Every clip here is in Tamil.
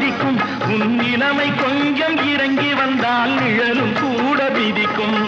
மதிக்கும் உன் இளமை கொஞ்சம் இறங்கி வந்தால் நிழலும் கூட விதிக்கும்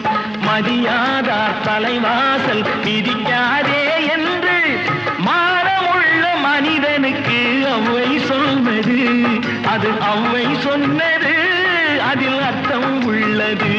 மதியாதார் தலைவாசல் விதிக்காதே என்று மானமுள்ள மனிதனுக்கு அவ்வை சொன்னது. அது அவ்வை சொன்னது அதில் அர்த்தம் உள்ளது.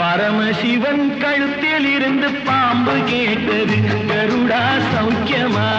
பரமசிவன் கழுத்தில் இருந்து பாம்பு கேட்டது கருடா சௌக்கியமா?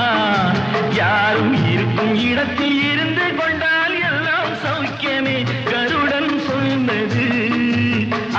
யாரும் இருக்கும் இடத்தில் இருந்து கொண்டு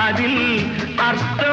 அதில் அர்த்த